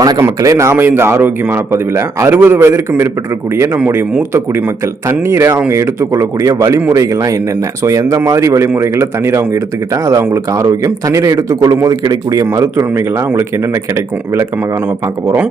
வணக்கம் மக்களே நாம இந்த ஆரோக்கியமான பதிவில் அறுபது வயதிற்கு மேற்பட்டிருக்கக்கூடிய நம்முடைய மூத்த குடிமக்கள் தண்ணீரை அவங்க எடுத்துக்கொள்ளக்கூடிய வழிமுறைகள்லாம் என்னென்ன? ஸோ எந்த மாதிரி வழிமுறைகளில் தண்ணீரை அவங்க எடுத்துக்கிட்டால் அது அவங்களுக்கு ஆரோக்கியம். தண்ணீரை எடுத்துக்கொள்ளும் போது கிடைக்கக்கூடிய மருத்துவ நன்மைகள்லாம் அவங்களுக்கு என்னென்ன கிடைக்கும்? விளக்கமாக நம்ம பார்க்க போகிறோம்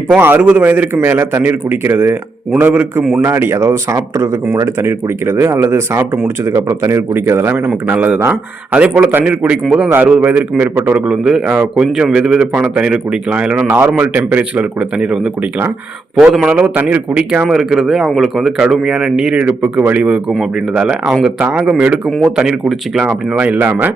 இப்போ அறுபது வயதிற்கு மேலே தண்ணீர் குடிக்கிறது உணவிற்கு முன்னாடி அதாவது சாப்பிட்றதுக்கு முன்னாடி தண்ணீர் குடிக்கிறது அல்லது சாப்பிட்டு முடிச்சதுக்கப்புறம் தண்ணீர் குடிக்கிறது எல்லாமே நமக்கு நல்லது தான் அதே போல் தண்ணீர் குடிக்கும்போது அந்த அறுபது வயதிற்கு மேற்பட்டவர்கள் வந்து கொஞ்சம் வெது வெதுப்பான தண்ணீரை குடிக்கலாம். இல்லைன்னா நார்மல் டெம்பரேச்சரில் இருக்கக்கூடிய தண்ணீரை வந்து குடிக்கலாம். போதுமான அளவு தண்ணீர் குடிக்காமல் இருக்கிறது அவங்களுக்கு வந்து கடுமையான நீர் இழுப்புக்கு வழிவகுக்கும் அப்படின்றதால அவங்க தாகம் எடுக்குமோ தண்ணீர் குடிச்சிக்கலாம் அப்படின்லாம் இல்லாமல்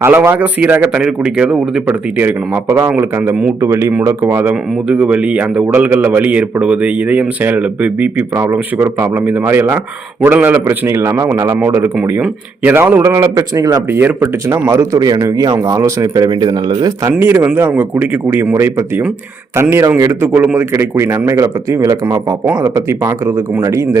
அளவாக சீராக தண்ணீர் குடிக்கிறது உறுதிப்படுத்திக்கிட்டே இருக்கணும். அப்போ தான் அவங்களுக்கு அந்த மூட்டு வலி முடக்குவாதம் முதுகு வலி அந்த உடல்களில் வலி ஏற்படுவது இதயம் செயலிழப்பு பிபி ப்ராப்ளம் சுகர் ப்ராப்ளம் இந்த மாதிரி எல்லாம் உடல்நல பிரச்சனைகள் இல்லாமல் அவங்க நலமோடு இருக்க முடியும். ஏதாவது உடல்நல பிரச்சனைகள் அப்படி ஏற்பட்டுச்சுன்னா மருத்துவரை அணுகி அவங்க ஆலோசனை பெற வேண்டியது நல்லது. தண்ணீர் வந்து அவங்க குடிக்கக்கூடிய முறை பற்றியும் தண்ணீர் அவங்க எடுத்துக்கொள்ளும் போது கிடைக்கக்கூடிய நன்மைகளை பற்றியும் விளக்கமாக பார்ப்போம். அதை பற்றி பார்க்குறதுக்கு முன்னாடி இந்த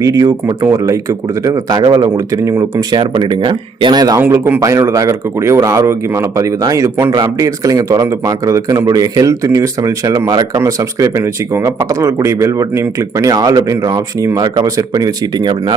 வீடியோவுக்கு மட்டும் ஒரு லைக்கை கொடுத்துட்டு இந்த தகவலை உங்களுக்கு தெரிஞ்சவங்களுக்கும் ஷேர் பண்ணிடுங்க. ஏன்னா இது அவங்களுக்கும் பயனுள்ளதாக இருக்கக்கூடிய ஒரு ஆரோக்கியமான பதிவு தான். இது போன்ற அப்டேட்ஸ்களை நீங்கள் தொடர்ந்து பார்க்குறதுக்கு நம்மளுடைய ஹெல்த் நியூஸ் தமிழ் சேனலில் மறக்காமல் சப்ஸ்கிரைப் பண்ணி வச்சுக்கோங்க. பக்கத்தில் இருக்கக்கூடிய பெல் பட்டனையும் கிளிக் பண்ணி ஆல் அப்படின்ற ஆப்ஷனையும் மறக்காமல் செட் பண்ணி வச்சுக்கிட்டீங்க அப்படின்னா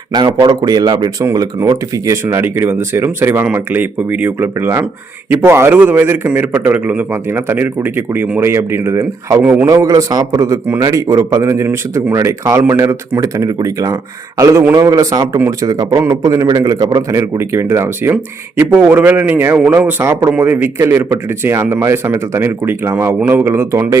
நாங்கள் போடக்கூடிய எல்லா அப்டேட்ஸும் உங்களுக்கு நோட்டிஃபிகேஷன் அடிக்கடி வந்து சேரும். சரி வாங்க மக்களே இப்போ வீடியோக்குள்ளே போயிடலாம். இப்போ அறுபது வயதிற்கு மேற்பட்டவர்கள் வந்து பார்த்தீங்கன்னா தண்ணீர் குடிக்கக்கூடிய முறை அப்படின்றது அவங்க உணவுகளை சாப்பிட்றதுக்கு முன்னாடி ஒரு பதினஞ்சு நிமிஷத்துக்கு முன்னாடி கால் மணி நேரத்துக்கு முன்னாடி தண்ணீர் குடிக்கலாம். அல்லது உணவுகளை சாப்பிட்டு முடிச்சதுக்கப்புறம் முப்பது நிமிடங்களுக்கு அப்புறம் தண்ணீர் குடிக்க வேண்டியது அவசியம். இப்போ ஒருவேளை நீங்கள் உணவு சாப்பிடும் போதே விக்கல் ஏற்பட்டுடுச்சு அந்த மாதிரி சமயத்தில் தண்ணீர் குடிக்கலாமா? உணவுகள் வந்து தொண்டை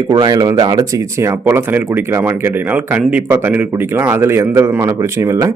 குழாயில் வந்து அடைச்சிக்கிச்சு அப்போல்லாம் தண்ணீர் குடிக்கலாமான்னு கேட்டீங்கன்னா கண்டிப்பாக தண்ணீர் குடிக்கலாம். அதில் எந்த விதமான பிரச்சனையும் இல்லை.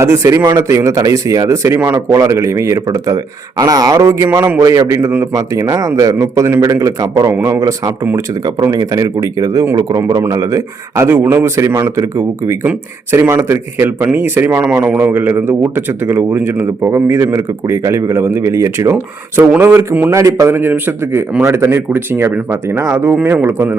அது செரிமானத்தை வந்து தடை செய்யாது. செரிமான கோளாறுகளையுமே ஏற்படுத்தாது. ஆனால் ஆரோக்கியமான முறை அப்படின்றது வந்து பார்த்தீங்கன்னா அந்த முப்பது நிமிடங்களுக்கு அப்புறம் உணவுகளை சாப்பிட்டு முடிச்சதுக்கப்புறம் நீங்கள் தண்ணீர் குடிக்கிறது உங்களுக்கு ரொம்ப ரொம்ப நல்லது. அது உணவு செரிமானத்திற்கு ஊக்குவிக்கும். செரிமானத்திற்கு ஹெல்ப் பண்ணி செரிமானமான உணவுகளில் இருந்து ஊட்டச்சத்துக்களை உறிஞ்சினது போக மீதம் இருக்கக்கூடிய கழிவுகளை வந்து வெளியேற்றிடும். ஸோ உணவிற்கு முன்னாடி பதினஞ்சு நிமிஷத்துக்கு முன்னாடி தண்ணீர் குடிச்சிங்க அப்படின்னு பார்த்தீங்கன்னா அதுவுமே உங்களுக்கு வந்து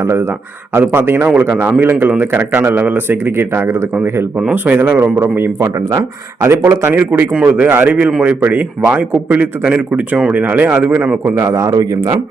நல்லது தான் அது பார்த்தீங்கன்னா உங்களுக்கு அந்த அமிலங்கள் வந்து கரெக்டான லெவலில் செக்ரிகேட் ஆகிறதுக்கு வந்து ஹெல்ப் பண்ணும். ஸோ இதெல்லாம் ரொம்ப ரொம்ப இம்பார்ட்டன்ட் தான். அதே போல் தண்ணீர் குடிக்கும்பொழுது அறிவியல் முறைப்படி வாய் கொப்பளித்து தண்ணீர் குடித்தோம் அப்படின்னாலே அதுவே நமக்கு வந்து அது ஆரோக்கியம் தான்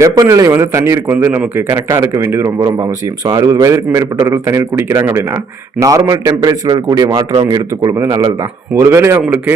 வெப்பநிலை வந்து தண்ணீருக்கு வந்து நமக்கு கரெக்டாக இருக்க வேண்டியது ரொம்ப ரொம்ப அவசியம். ஸோ அறுபது வயதிற்கு மேற்பட்டவர்கள் தண்ணீர் குடிக்கிறாங்க அப்படின்னா நார்மல் டெம்பரேச்சரில் இருக்கக்கூடிய வாட்டர் அவங்க எடுத்துக்கொள்வது நல்லது தான் ஒருவேளை அவங்களுக்கு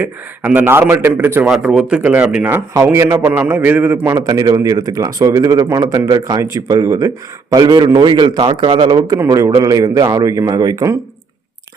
அந்த நார்மல் டெம்பரேச்சர் வாட்டர் ஒத்துக்கலை அப்படின்னா அவங்க என்ன பண்ணலாம்னா வெது வெதுப்பான தண்ணீரை வந்து எடுத்துக்கலாம். ஸோ வெது வெதுப்பான தண்ணீரை காய்ச்சி பருகுவது பல்வேறு நோய்கள் தாக்காத அளவுக்கு நம்மளுடைய உடல்நிலை வந்து ஆரோக்கியமாக வைக்கும்.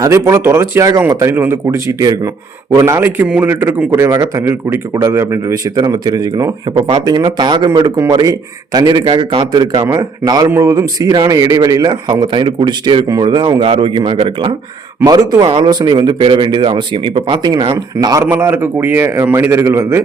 அதே போல் தொடர்ச்சியாக அவங்க தண்ணீர் வந்து குடிச்சிக்கிட்டே இருக்கணும். ஒரு நாளைக்கு மூணு லிட்டருக்கும் குறைவாக தண்ணீர் குடிக்கக்கூடாது அப்படின்ற விஷயத்தை நம்ம தெரிஞ்சுக்கணும். இப்போ பார்த்தீங்கன்னா தாகம் எடுக்கும் வரை தண்ணீருக்காக காத்திருக்காம நாள் முழுவதும் சீரான இடைவெளியில் அவங்க தண்ணீர் குடிச்சிட்டே இருக்கும் பொழுது அவங்க ஆரோக்கியமாக இருக்கலாம். மருத்துவ ஆலோசனை வந்து பெற வேண்டியது அவசியம். இப்போ பார்த்தீங்கன்னா நார்மலாக இருக்கக்கூடிய மனிதர்கள் வந்து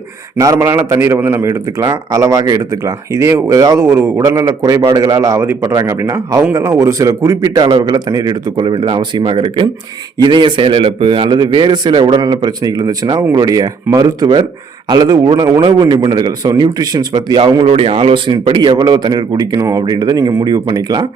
நார்மலான தண்ணீரை வந்து நம்ம எடுத்துக்கலாம். அளவாக எடுத்துக்கலாம். இதே ஏதாவது ஒரு உடல்நல குறைபாடுகளால் அவதிப்படுறாங்க அப்படின்னா அவங்கெல்லாம் ஒரு சில குறிப்பிட்ட அளவுகளை தண்ணீர் எடுத்துக்கொள்ள வேண்டியது அவசியமாக இருக்குது இதய செயலிழப்பு அல்லது வேறு சில உடல்நல பிரச்சனைகள் இருந்துச்சுன்னா உங்களுடைய மருத்துவர் அல்லது உண உணவு நிபுணர்கள் ஸோ நியூட்ரிஷன்ஸ் பற்றி அவங்களுடைய ஆலோசனைப்படி எவ்வளவு தண்ணீர் குடிக்கணும் அப்படின்றத நீங்கள் முடிவு பண்ணிக்கலாம்.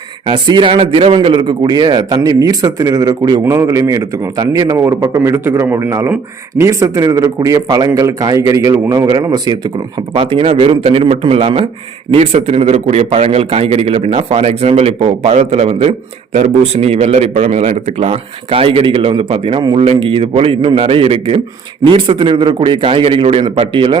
சீரான திரவங்கள் இருக்கக்கூடிய தண்ணீர் நீர் சத்து நிறைந்திருக்கக்கூடிய உணவுகளையுமே எடுத்துக்கணும். தண்ணீர் நம்ம ஒரு பக்கம் எடுத்துக்கிறோம் அப்படின்னாலும் நீர் சத்து நிறைந்திருக்கக்கூடிய பழங்கள் காய்கறிகள் உணவுகளை நம்ம சேர்த்துக்கணும். அப்போ பார்த்தீங்கன்னா வெறும் தண்ணீர் மட்டும் இல்லாமல் நீர் சத்து நிறைந்திருக்கக்கூடிய பழங்கள் காய்கறிகள் அப்படின்னா ஃபார் எக்ஸாம்பிள் இப்போ பழத்தில் வந்து தர்பூசணி வெள்ளரி பழம் இதெல்லாம் எடுத்துக்கலாம். காய்கறிகளில் வந்து பார்த்தீங்கன்னா முள்ளங்கி இது போல் இன்னும் நிறைய இருக்குது நீர் சத்து நிறைந்திருக்கக்கூடிய காய்கறிகளுடைய அந்த பட்டியலை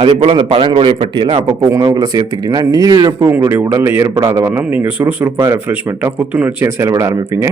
அதே போல் அந்த பழங்களுடைய பட்டியலை அப்பப்போ உணவுகளை சேர்த்துக்கிட்டீங்கன்னா நீரிழப்பு உங்களுடைய உடலில் ஏற்படாத வண்ணம் நீங்கள் சுறுசுறுப்பாக ரெஃப்ரெஷ்மெண்ட்டாக புத்துணர்ச்சியாக செயல்பட ஆரம்பிப்பீங்க.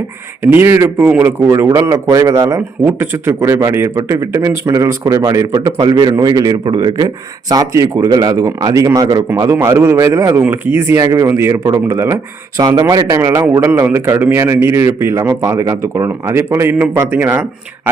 நீரிழப்பு உங்களுக்கு உடலில் குறைவதால் ஊட்டச்சத்து குறைபாடு ஏற்பட்டு விட்டமின்ஸ் மினரல்ஸ் குறைபாடு ஏற்பட்டு பல்வேறு நோய்கள் ஏற்படுவதற்கு சாத்தியக்கூறுகள் அதுவும் அதிகமாக இருக்கும். அதுவும் அறுபது வயதில் அது உங்களுக்கு ஈஸியாகவே வந்து ஏற்படும்ன்றதால. ஸோ அந்த மாதிரி டைம்லலாம் உடலில் வந்து கடுமையான நீரிழப்பு இல்லாமல் பாதுகாத்து கொள்ளணும். அதே போல் இன்னும் பார்த்தீங்கன்னா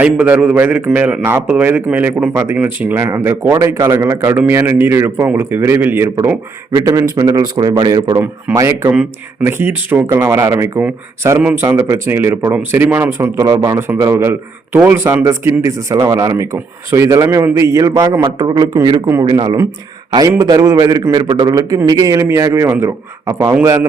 ஐம்பது அறுபது வயதிற்கு மேலே நாற்பது வயதுக்கு மேலே கூட பார்த்தீங்கன்னு வச்சிங்களேன் அந்த கோடை காலங்களில் கடுமையான நீரிழப்பு அவங்களுக்கு விரைவில் ஏற்படும். விட்டமின்ஸ் மினரல்ஸ் குறைபாடு ஏற்படும். மயக்கம் அந்த ஹீட் ஸ்ட்ரோக்கெல்லாம் வர ஆரம்பிக்கும். சருமம் சார்ந்த பிரச்சனைகள் ஏற்படும். செரிமானம் தொடர்பான தொந்தரவுகள் தோல் சார்ந்த ஸ்கின் டிசீஸ் எல்லாம் வர ஆரம்பிக்கும். ஸோ இதெல்லாமே வந்து இயல்பாக மற்றவர்களுக்கும் இருக்கும் அப்படின்னாலும் ஐம்பது அறுபது வயதிற்கு மேற்பட்டவர்களுக்கு மிக எளிமையாகவே வந்துடும் அப்போ அவங்க அந்த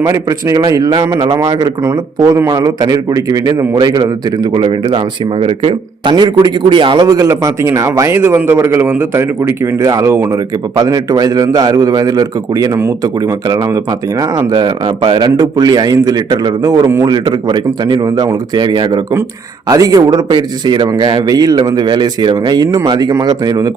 மாதிரி பிரச்சனைகள்லாம் இல்லாமல் நலமாக இருக்கணும்னு போதுமான அளவு தண்ணீர் குடிக்க வேண்டிய இந்த முறைகள் வந்து தெரிந்து கொள்ள வேண்டியது அவசியமாக இருக்குது தண்ணீர் குடிக்கக்கூடிய அளவுகளில் பார்த்தீங்கன்னா வயது வந்தவர்கள் வந்து தண்ணீர் குடிக்க வேண்டிய அளவு ஒன்று இருக்குது இப்போ பதினெட்டு வயதுலேருந்து அறுபது வயதில் இருக்கக்கூடிய நம்ம மூத்த குடிமக்கள் எல்லாம் வந்து பார்த்தீங்கன்னா அந்த ப- ரெண்டு புள்ளி ஐந்து லிட்டர்லேருந்து ஒரு மூணு லிட்டருக்கு வரைக்கும் தண்ணீர் வந்து அவங்களுக்கு தேவையாக இருக்கும். அதிக உடற்பயிற்சி செய்கிறவங்க வெயிலில் வந்து வேலை செய்கிறவங்க இன்னும் அதிகமாக தண்ணீர் வந்து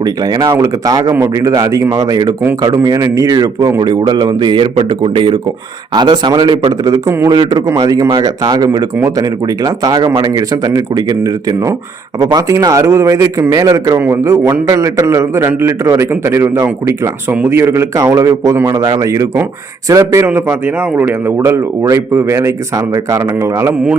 குடிக்கலாம். ஏன்னா அவங்களுக்கு தாகம் அப்படின்றது அதிகமாக தான் எடுக்கும். கடுமையான நீரிழப்பு அவங்களுடைய உடலில் வந்து ஏற்பட்டு கொண்டே இருக்கும். அதை சமநிலைப்படுத்துறதுக்கு மூணு லிட்டருக்கும் அதிகமாக தாகம் எடுக்குமோ தண்ணீர் குடிக்கலாம். தாகம் அடங்கிடுச்சுன்னா தண்ணீர் குடிக்க நிறுத்திடணும். அப்போ பார்த்தீங்கன்னா அறுபது வயதுக்கு மேலே இருக்கிறவங்க வந்து ஒன்றரை லிட்டர்லேருந்து ரெண்டு லிட்டர் வரைக்கும் தண்ணீர் வந்து அவங்க குடிக்கலாம். ஸோ முதியவர்களுக்கு அவ்வளோவே போதுமானதாக தான் இருக்கும். சில பேர் வந்து பார்த்தீங்கன்னா அவங்களுடைய அந்த உடல் உழைப்பு வேலைக்கு சார்ந்த காரணங்களால் மூணு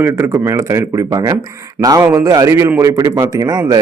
லிட்டருக்கு மேலே தண்ணீர் குடிப்பாங்க. நாம் வந்து அறிவியல் முறைப்படி பார்த்தீங்கன்னா அந்த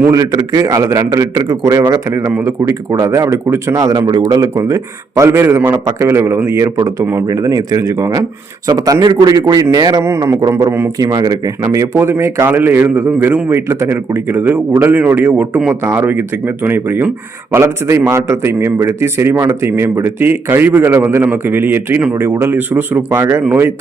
மூணு லிட்டருக்கு அல்லது ரெண்டரை லிட்டருக்கு குறைவாக தண்ணீர் நம்ம வந்து குடிக்கக்கூடாது அப்படி குடிச்சோன்னா அது நம்மளுடைய உடலுக்கு வந்து பல்வேறு விதமான பக்க விளைவுகளை வந்து ஏற்படுத்தும் அப்படின்றத நீங்கள் தெரிஞ்சுக்கோங்க. ஸோ அப்போ தண்ணீர் குடிக்கக்கூடிய நேரமும் நமக்கு ரொம்ப ரொம்ப முக்கியமாக இருக்குது நம்ம எப்போதுமே காலையில் எழுந்ததும் வெறும் வயிற்றில் தண்ணீர் குடிக்கிறது உடலினுடைய ஒட்டுமொத்த ஆரோக்கியத்துக்குமே துணை புரியும். வளர்ச்சிதை மாற்றத்தை மேம்படுத்தி செரிமானத்தை மேம்படுத்தி கழிவுகளை வந்து நமக்கு வெளியேற்றி நம்மளுடைய உடலை சுறுசுறுப்பாக நோய்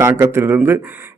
தாக்கத்திலிருந்து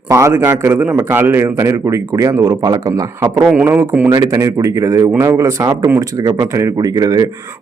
பாதுகாக்கிறது நம்ம காலையில் இருந்து தண்ணீர் குடிக்கக்கூடிய அந்த ஒரு பழக்கம் தான். அப்புறம் உணவுக்கு முன்னாடி தண்ணீர் குடிக்கிறது உணவுகளை சாப்பிட்டு முடிச்சதுக்கப்புறம் தண்ணீர் குடிக்கிறது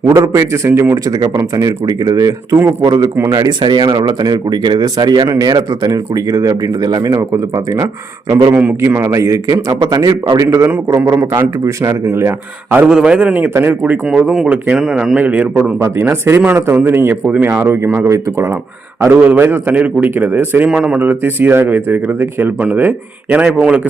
உடற்பயிற்சி செஞ்சு அப்புறம் தண்ணீர் குடிக்கிறது தூங்க போகிறதுக்கு முன்னாடி சரியான அளவில் தண்ணீர் குடிக்கிறது சரியான நேரத்தில் தண்ணீர் குடிக்கிறது அப்படின்றது எல்லாமே நமக்கு வந்து பார்த்திங்கன்னா ரொம்ப ரொம்ப முக்கியமாக தான் இருக்குது அப்போ தண்ணீர் அப்படின்றது நமக்கு ரொம்ப ரொம்ப கான்ட்ரிபியூஷனாக இருக்குங்க இல்லையா? அறுபது வயதில் நீங்கள் தண்ணீர் குடிக்கும்போது உங்களுக்கு என்னென்ன நன்மைகள் ஏற்படும் பார்த்தீங்கன்னா செரிமானத்தை வந்து நீங்கள் எப்போதுமே ஆரோக்கியமாக வைத்துக்கொள்ளலாம் அறுபது வயதில் தண்ணீர் குடிக்கிறது செரிமான மண்டலத்தை சீராக வைத்திருக்கிறதுக்கு ஹெல்ப் பண்ணுது. ஏன்னா இப்போ உங்களுக்கு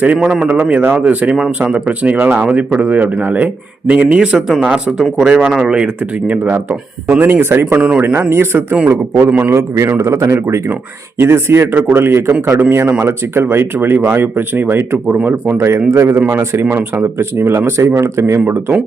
செரிமான மண்டலம் ஏதாவது செரிமானம் சார்ந்த பிரச்சனைகளால் அவதிப்படுது அப்படின்னாலே நீங்கள் நீர் சத்தும் நார் சத்தும் குறைவான அளவில் எடுத்துட்டு இருக்கீங்கன்றது அர்த்தம். வந்து நீங்கள் சரி பண்ணணும் அப்படின்னா நீர் சத்து உங்களுக்கு போதுமான அளவுக்கு வேணுன்றதில் தண்ணீர் குடிக்கணும். இது சீரற்ற குடல் இயக்கம் கடுமையான மலச்சிக்கல் வயிற்று வலி வாயு பிரச்சனை வயிற்று பொறுமல் போன்ற எந்த விதமான செரிமானம் சார்ந்த பிரச்சனையும் இல்லாமல் செரிமானத்தை மேம்படுத்தும்.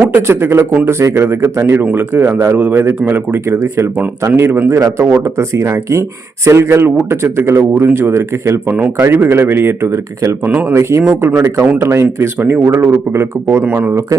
ஊட்டச்சத்துக்களை கொண்டு சேர்க்கறதுக்கு தண்ணீர் உங்களுக்கு அந்த அறுபது வயதுக்கு மேலே குடிக்கிறது ஹெல்ப் பண்ணும். தண்ணீர் வந்து ரத்த ஓட்டத்தை சீராக்கி செல்கள் ஊட்டச்சத்துக்களை உறிஞ்சுவதற்கு ஹெல்ப் பண்ணும். கழிவுகளை வெளியேற்றுவதற்கு ஹெல்ப் பண்ணும். அந்த ஹீமோகுளோபினுடைய கவுண்டெல்லாம் இன்க்ரீஸ் பண்ணி உடல் உறுப்புகளுக்கு போதுமான அளவுக்கு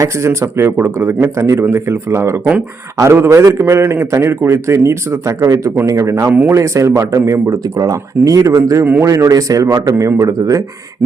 ஆக்சிஜன் சப்ளை கொடுக்கறதுக்குமே தண்ணீர் வந்து ஹெல்ப்ஃபுல்லாக இருக்கும். அறுபது வயதிற்கு மேலே நீங்கள் தண்ணீர் குடித்து நீர் சத்தை தக்க வைத்து கொண்டீங்க அப்படின்னா மூளை செயல்பாட்டை மேம்படுத்திக் கொள்ளலாம். நீர் வந்து மூளையினுடைய செயல்பாட்டை மேம்படுத்துது.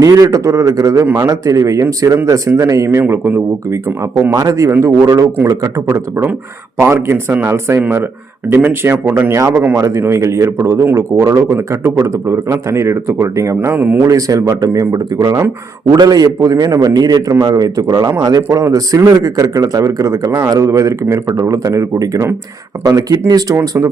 நீரேற்றத்துடன் இருக்கிறது மனத்தெளிவையும் சிறந்த சிந்தனையுமே உங்களுக்கு வந்து ஊக்குவிக்கும். அப்போ மறதி வந்து ஓரளவுக்கு உங்களுக்கு கட்டுப்படுத்தப்படும். பார்க்கின்சன் அல்சைமர் டிமென்ஷியா போன்ற ஞாபக மறதி நோய்கள் ஏற்படுவது உங்களுக்கு ஓரளவுக்கு வந்து கட்டுப்படுத்தப்படுவதற்கெல்லாம் தண்ணீர் எடுத்துக்கொள்ளிட்டீங்க அப்படின்னா அந்த மூளை செயல்பாட்டை மேம்படுத்திக் கொள்ளலாம். உடலை எப்போதுமே நம்ம நீரேற்றமாக வைத்துக் கொள்ளலாம். அதே போல் அந்த சிறுநீருக்கு கற்களை தவிர்க்கிறதுக்கெல்லாம் அறுபது வயதிற்கு மேற்பட்டவர்களும் தண்ணீர் குடிக்கணும் அப்போ அந்த கிட்னி ஸ்டோன்ஸ் வந்து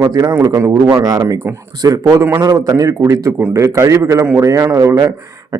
பார்த்தீங்கன்னா உங்களுக்கு அந்த உருவாக ஆரம்பிக்கும். சரி போதுமான அளவு தண்ணீர் குடித்து கொண்டு கழிவுகளை முறையான அளவில்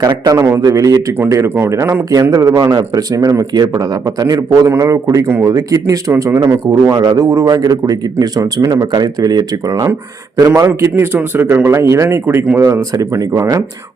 கரெக்டாக நம்ம வந்து வெளியேற்றி கொண்டே இருக்கோம் அப்படின்னா நமக்கு எந்த விதமான பிரச்சனையுமே நமக்கு ஏற்படாது. அப்போ தண்ணீர் போதுமான அளவு குடிக்கும்போது கிட்னி ஸ்டோன்ஸ் வந்து நமக்கு உருவாகாது. உருவாகிடக்கூடிய கிட்னி ஸ்டோன்ஸுமே நம்ம கரைத்து வெளியேற்றி கொள்ளலாம். பெரும்பாலும் கிட்னி ஸ்டோன்ஸ் இருக்கிறவங்கலாம் இளநீர் குடிக்கும்போது அதை சரி பண்ணிக்குவாங்க.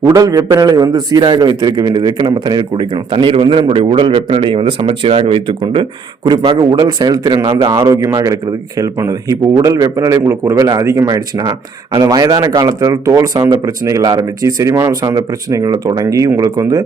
உடல் வெப்பநிலை வந்து சீராக வைத்திருக்க வேண்டியதுக்கு நம்ம தண்ணீர் குடிக்கணும். தண்ணீர் வந்து நம்மளுடைய உடல் வெப்பநிலையை வந்து சமச்சீராக வைத்துக்கொண்டு குறிப்பாக உடல் செயல்திறன் வந்து ஆரோக்கியமாக இருக்கிறதுக்கு ஹெல்ப் பண்ணுது. இப்போ உடல் வெப்பநிலை உங்களுக்கு ஒருவேளை அதிகமாயிடுச்சுன்னா அந்த வயதான காலத்தில் தோல் சார்ந்த பிரச்சனைகள் ஆரம்பித்து செரிமானம் சார்ந்த பிரச்சனைகளில் தொடங்கி உங்களுக்கு வந்து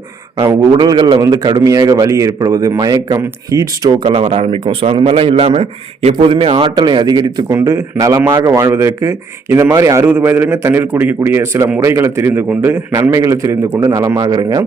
உடல்களில் வந்து கடுமையாக வலி ஏற்படுவது மயக்கம் ஹீட் ஸ்ட்ரோக் எல்லாம் வர ஆரம்பிக்கும். ஸோ அந்த மாதிரிலாம் இல்லாமல் எப்போதுமே ஆற்றலை அதிகரித்து கொண்டு நலமாக வாழ்வதற்கு இந்த மாதிரி அறுபது வயதுலையுமே தண்ணீர் குடிக்கக்கூடிய சில முறைகளை தெரிந்து கொண்டு நன்மைகளை தெரிந்து கொண்டு நலமாக இருங்க.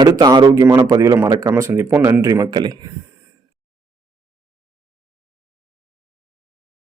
அடுத்த ஆரோக்கியமான பதிவில் மறக்காமல் சந்திப்போம். நன்றி மக்களே.